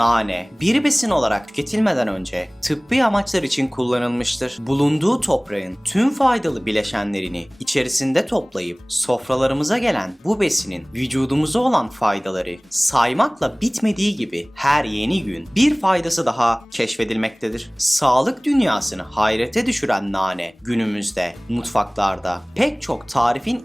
Nane, bir besin olarak tüketilmeden önce tıbbi amaçlar için kullanılmıştır. Bulunduğu toprağın tüm faydalı bileşenlerini içerisinde toplayıp sofralarımıza gelen bu besinin vücudumuza olan faydaları saymakla bitmediği gibi her yeni gün bir faydası daha keşfedilmektedir. Sağlık dünyasını hayrete düşüren nane günümüzde mutfaklarda pek çok tarifin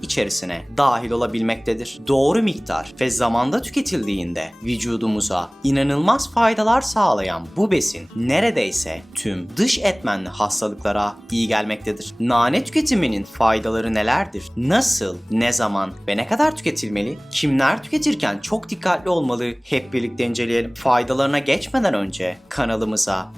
içerisine dahil olabilmektedir. Doğru miktar ve zamanda tüketildiğinde vücudumuza inanılmaz faydalar sağlayan bu besin neredeyse tüm dış etmenli hastalıklara iyi gelmektedir. Nane tüketiminin faydaları nelerdir? Nasıl, ne zaman ve ne kadar tüketilmeli? Kimler tüketirken çok dikkatli olmalı? Hep birlikte inceleyelim. Faydalarına geçmeden önce kanalımıza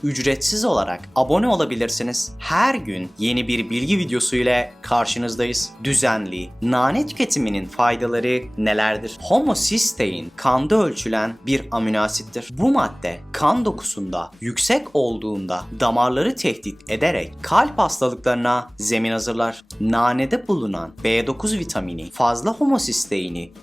ücretsiz olarak abone olabilirsiniz. Her gün yeni bir bilgi videosu ile karşınızdayız. Düzenli nane tüketiminin faydaları nelerdir? Homocystein kanda ölçülen bir amino asittir. Bu madde kan dokusunda yüksek olduğunda damarları tehdit ederek kalp hastalıklarına zemin hazırlar. Nanede bulunan B9 vitamini fazla homosisteini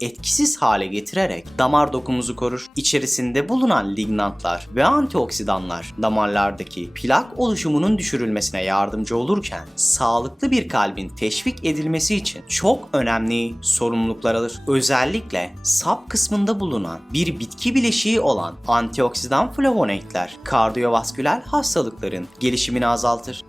etkisiz hale getirerek damar dokumuzu korur. İçerisinde bulunan lignantlar ve antioksidanlar damarlardaki plak oluşumunun düşürülmesine yardımcı olurken sağlıklı bir kalbin teşvik edilmesi için çok önemli sorumluluklar alır. Özellikle sap kısmında bulunan bir bitki bileşiği olan antioksidan flavonoidler kardiyovasküler hastalıkların gelişimini azaltır.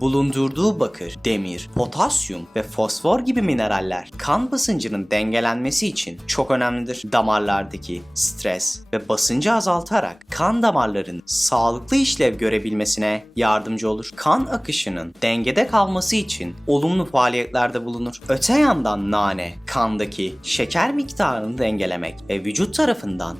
Bulundurduğu bakır, demir, potasyum ve fosfor gibi mineraller kan basıncının dengelenmesi için çok önemlidir. Damarlardaki stres ve basıncı azaltarak kan damarlarının sağlıklı işlev görebilmesine yardımcı olur. Kan akışının dengede kalması için olumlu faaliyetlerde bulunur. Öte yandan nane kandaki şeker miktarını dengelemek ve vücut tarafından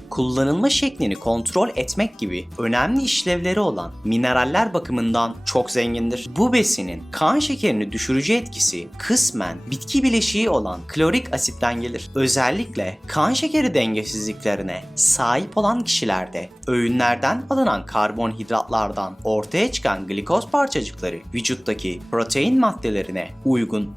kullanılma şeklini kontrol etmek gibi önemli işlevleri olan mineraller bakımından çok zengindir. Bu besinin kan şekerini düşürücü etkisi kısmen bitki bileşiği olan klorik asitten gelir. Özellikle kan şekeri dengesizliklerine sahip olan kişilerde öğünlerden alınan karbonhidratlardan ortaya çıkan glikoz parçacıkları vücuttaki protein maddelerine uygun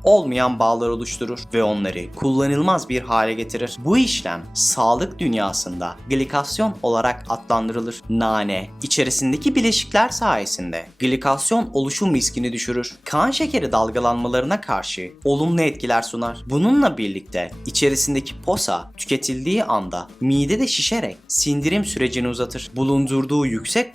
olmayan bağlar oluşturur ve onları kullanılmaz bir hale getirir. Bu işlem sağlık dünyasında glikasyon olarak adlandırılır. Nane içerisindeki bileşikler sayesinde glikasyon oluşum riskini düşürür. Kan şekeri dalgalanmalarına karşı olumlu etkiler sunar. Bununla birlikte içerisindeki posa tüketildiği anda midede şişerek sindirim sürecini uzatır. Bulundurduğu yüksek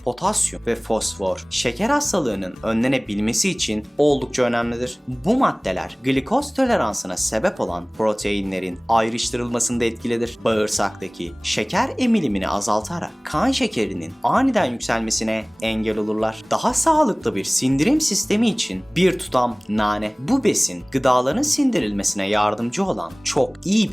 potasyum ve fosfor şeker hastalığının önlenebilmesi için oldukça önemlidir. Bu maddeler glikoz toleransına sebep olan proteinlerin ayrıştırılmasında etkilidir. Bağırsaktaki şeker emilimini azaltarak kan şekerinin aniden yükselmesine engel olurlar. Daha sağlıklı bir sindirim sistemi için bir tutam nane. Bu besin gıdaların sindirilmesine yardımcı olan çok iyi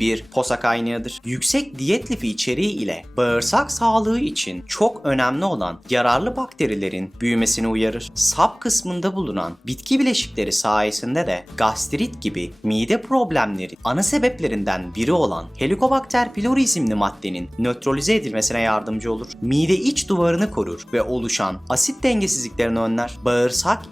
bir posa kaynağıdır. Yüksek diyet lifi içeriği ile bağırsak sağlığı için çok önemli olan yararlı bakterilerin büyümesini uyarır. Sap kısmında bulunan bitki bileşikleri sayesinde de gastrit gibi mide problemleri ana sebeplerinden biri olan Helicobacter pylori isimli maddenin nötralize edilmesine yardımcı olur. Mide iç duvarını korur ve oluşan asit dengesizliklerini önler. Bağırsak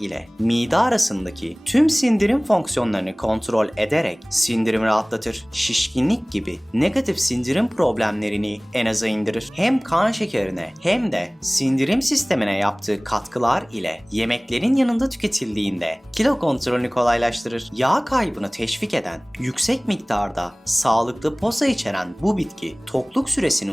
ile mide arasındaki tüm sindirim fonksiyonlarını kontrol ederek sindirimi rahatlatır. Şişkinlik gibi negatif sindirim problemlerini en aza indirir. Hem kan şekerine hem de sindirim sistemine yaptığı katkılar ile yemeklerin yanında tüketildiğinde kilo kontrolünü kolaylaştırır. Yağ kaybını teşvik eden yüksek miktarda sağlıklı posa içeren bu bitki tokluk süresini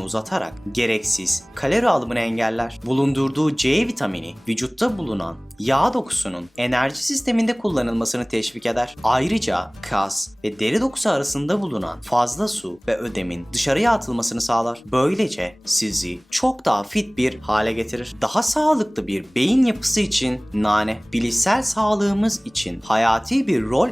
uzatarak gereksiz kalori alımını engeller. Bulundurduğu C vitamini vücutta bulunan yağ dokusunun enerji sisteminde kullanılmasını teşvik eder. Ayrıca kas ve deri dokusu arasında bulunan fazla su ve ödemin dışarıya atılmasını sağlar. Böylece sizi çok daha fit bir hale getirir. Daha sağlıklı bir beyin yapısı için nane, bilişsel sağlığımız için hayati bir rol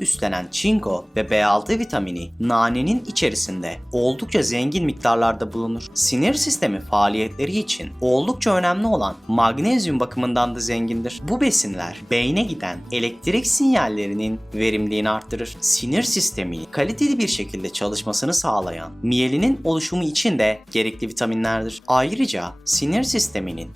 üstlenen çinko ve B6 vitamini nanenin içerisinde oldukça zengin miktarlarda bulunur. Sinir sistemi faaliyetleri için oldukça önemli olan magnezyum bakımından da zengindir. Bu besinler beyne giden elektrik sinyallerinin verimliliğini arttırır. Sinir sistemini kaliteli bir şekilde çalışmasını sağlayan miyelinin oluşumu için de gerekli vitaminlerdir. Ayrıca sinir sisteminin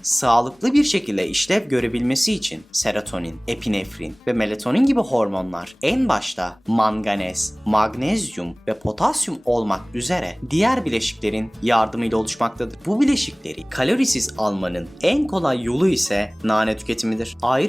sağlıklı bir şekilde işlev görebilmesi için serotonin, epinefrin ve melatonin gibi hormonlar en başta manganez, magnezyum ve potasyum olmak üzere diğer bileşiklerin yardımıyla oluşmaktadır. Bu bileşikleri kalorisiz almanın en kolay yolu ise nane tüketimidir. Ayrıca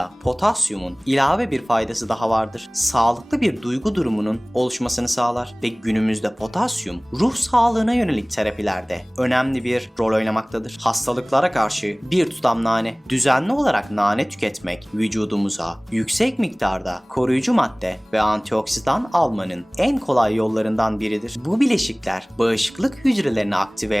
potasyumun ilave bir faydası daha vardır. Sağlıklı bir duygu durumunun oluşmasını sağlar ve günümüzde potasyum ruh sağlığına yönelik terapilerde önemli bir rol oynamaktadır. Hastalıklara karşı bir tutam nane, düzenli olarak nane tüketmek vücudumuza yüksek miktarda koruyucu madde ve antioksidan almanın en kolay yollarından biridir. Bu bileşikler bağışıklık hücrelerini aktive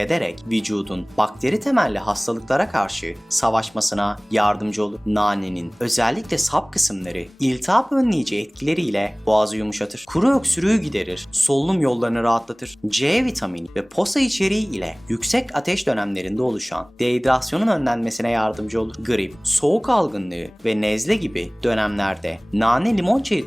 ederek vücudun bakteri temelli hastalıklara karşı savaşmasına yardımcı olur. Nanenin özellikle sap kısımları iltihap önleyici etkileriyle boğazı yumuşatır. Kuru öksürüğü giderir, solunum yollarını rahatlatır. C vitamini ve posa içeriği ile yüksek ateş dönemlerinde oluşan dehidrasyonun önlenmesine yardımcı olur. Grip, soğuk algınlığı ve nezle gibi dönemlerde nane limon çayı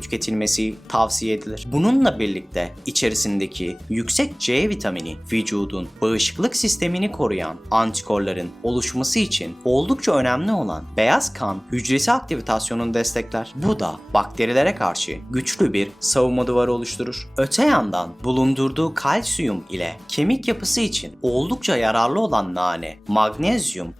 tüketilmesi tavsiye edilir. Bununla birlikte içerisindeki yüksek C vitamini vücudun bağışıklık sistemini koruyan antikorların oluşması için oldukça önemli olan beyaz kan hücresi aktivitasyonunu destekler. Bu da bakterilere karşı güçlü bir savunma duvarı oluşturur. Öte yandan bulundurduğu kalsiyum ile kemik yapısı için oldukça yararlı olan nane, magnezyum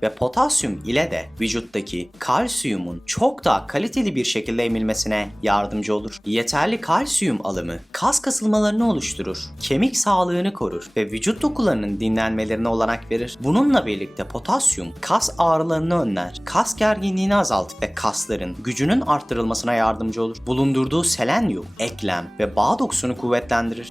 ve potasyum ile de vücuttaki kalsiyumun çok daha kaliteli bir şekilde emilmesine yardımcı olur. Yeterli kalsiyum alımı kas kasılmalarını oluşturur, kemik sağlığını korur ve vücut dokularının dinlenmelerine olanak verir. Bununla birlikte potasyum kas ağrılarını önler, kas gerginliğini azaltır ve kasların gücünün arttırılmasına yardımcı olur. Bulundurduğu selenyum, eklem ve bağ dokusunu kuvvetlendirir.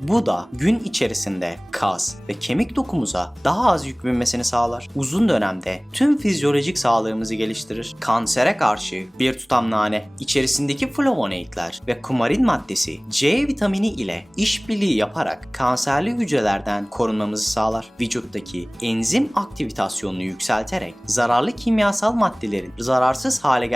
Bu da gün içerisinde kas ve kemik dokumuza daha az yük binmesini sağlar. Uzun dönemde tüm fizyolojik sağlığımızı geliştirir. Kansere karşı bir tutam nane, içerisindeki flavonoidler ve kumarin maddesi C vitamini ile işbirliği yaparak kanserli hücrelerden korunmamızı sağlar. Vücuttaki enzim aktivitasyonunu yükselterek zararlı kimyasal maddelerin zararsız hale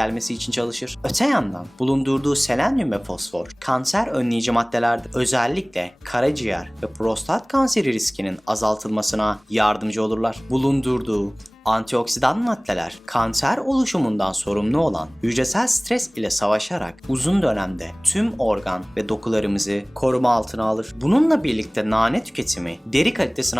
gelmesi için çalışır. Öte yandan bulundurduğu selenyum ve fosfor kanser önleyici maddelerdir. Özellikle karaciğer ve prostat kanseri riskinin azaltılmasına yardımcı olurlar. Bulundurduğu Antioksidan maddeler kanser oluşumundan sorumlu olan hücresel stres ile savaşarak uzun dönemde tüm organ ve dokularımızı koruma altına alır. Bununla birlikte nane tüketimi deri kalitesini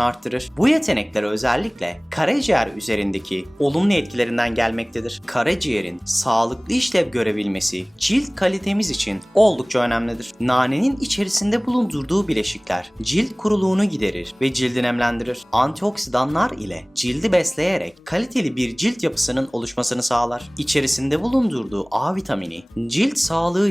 arttırır. Bu yetenekler özellikle karaciğer üzerindeki olumlu etkilerinden gelmektedir. Karaciğerin sağlıklı işlev görebilmesi cilt kalitemiz için oldukça önemlidir. Nanenin içerisinde bulundurduğu bileşikler cilt kuruluğunu giderir ve cildi nemlendirir. Antioksidanlar ile cildi besleyerek kaliteli bir cilt yapısının oluşmasını sağlar. İçerisinde bulundurduğu A vitamini cilt sağlığı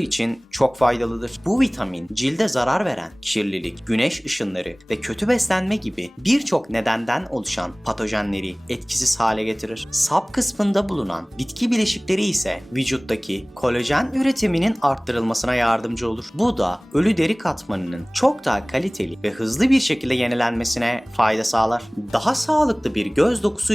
için çok faydalıdır. Bu vitamin cilde zarar veren kirlilik, güneş ışınları ve kötü beslenme gibi birçok nedenden oluşan patojenleri etkisiz hale getirir. Sap kısmında bulunan bitki bileşikleri ise vücuttaki kolajen üretiminin arttırılmasına yardımcı olur. Bu da ölü deri katmanının çok daha kaliteli ve hızlı bir şekilde yenilenmesine fayda sağlar. Daha sağlıklı bir göz dokusu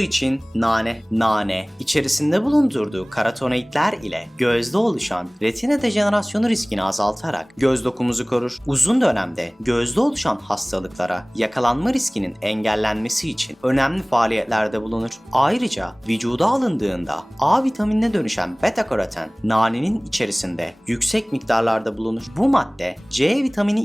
için nane, nane içerisinde bulundurduğu karotenoidler ile gözde oluşan retina dejenerasyonu riskini azaltarak göz dokumuzu korur. Uzun dönemde gözde oluşan hastalıklara yakalanma riskinin engellenmesi için önemli faaliyetlerde bulunur. Ayrıca vücuda alındığında A vitaminine dönüşen beta karoten nanenin içerisinde yüksek miktarlarda bulunur. Bu madde C vitamini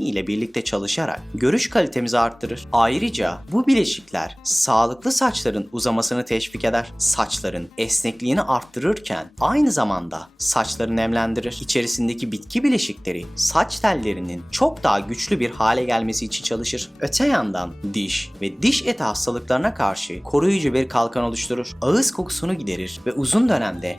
ile birlikte çalışarak görüş kalitemizi arttırır. Ayrıca bu bileşikler sağlıklı saçların uzamasını teşvik eder. Saçların esnekliğini arttırırken aynı zamanda saçları nemlendirir. İçerisindeki bitki bileşikleri saç tellerinin çok daha güçlü bir hale gelmesi için çalışır. Öte yandan diş ve diş eti hastalıklarına karşı koruyucu bir kalkan oluşturur. Ağız kokusunu giderir ve uzun dönemde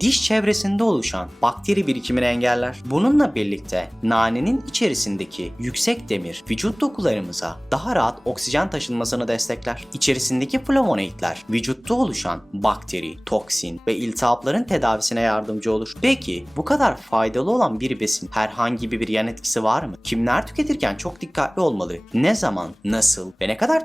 diş çevresinde oluşan bakteri birikimini engeller. Bununla birlikte nanenin içerisindeki yüksek demir vücut dokularımıza daha rahat oksijen taşınmasını destekler. İçerisindeki flavonoidler vücutta oluşan bakteri, toksin ve iltihapların tedavisine yardımcı olur. Peki bu kadar faydalı olan bir besin herhangi bir yan etkisi var mı? Kimler tüketirken çok dikkatli olmalı? Ne zaman, nasıl ve ne kadar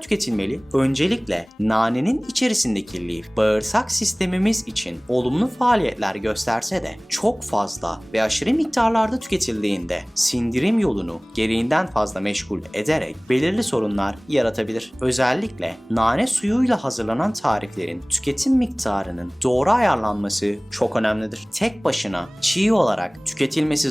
tüketilmeli? Öncelikle nanenin içerisindeki lif bağırsak sistemimiz için olumlu faaliyetler gösterse de çok fazla ve aşırı miktarlarda tüketildiğinde sindirim yolunu gereğinden fazla meşgul ederek belirli sorunlar yaratabilir. Özellikle nane suyuyla hazırlanan tariflerin tüketim miktarının doğru ayarlanması çok önemlidir. Tek başına çiğ olarak tüketilmesi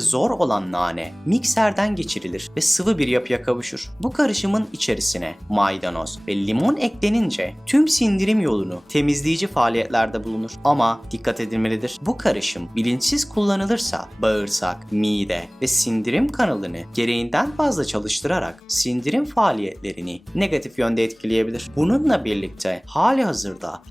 zor olan nane mikserden geçirilir ve sıvı bir yapıya kavuşur. Bu karışımın içerisine maydanoz ve limon eklenince tüm sindirim yolunu temizleyici faaliyetlerde bulunur. Ama dikkat edilmelidir. Bu karışım bilinçsiz kullanılırsa bağırsak, mide ve sindirim kanalını gereğinden fazla çalıştırarak sindirim faaliyetlerini negatif yönde etkileyebilir. Bununla birlikte hali hazırda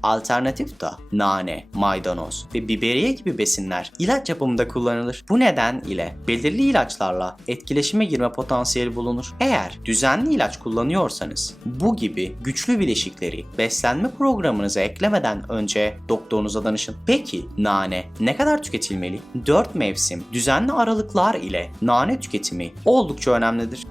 alternatif da nane, maydanoz ve biberiye gibi besinler ilaç yapımında kullanılır. Bu neden ile belirli ilaçlarla etkileşime girme potansiyeli bulunur. Eğer düzenli ilaç kullanıyorsanız bu gibi güçlü bileşikleri beslenme programınıza eklemeden önce doktorunuza danışın. Peki nane ne kadar tüketilmeli? 4 mevsim düzenli aralıklar ile nane tüketimi oldukça önemlidir.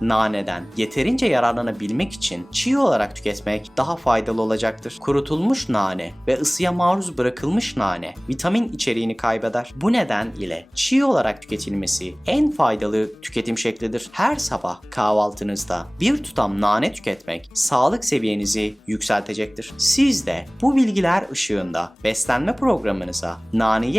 Naneden yeterince yararlanabilmek için çiğ olarak tüketmek daha faydalı olacaktır. Kurutulmuş nane ve ısıya maruz bırakılmış nane vitamin içeriğini kaybeder. Bu neden ile çiğ olarak tüketilmesi en faydalı tüketim şeklidir. Her sabah kahvaltınızda bir tutam nane tüketmek sağlık seviyenizi yükseltecektir. Siz de bu bilgiler ışığında beslenme programınıza naneyi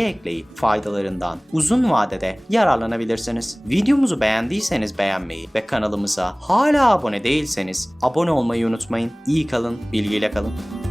ekleyip faydalarından uzun vadede yararlanabilirsiniz. Videomuzu beğendiyseniz beğenmeyi ve kanalımıza hala abone değilseniz abone olmayı unutmayın. İyi kalın, bilgiyle kalın.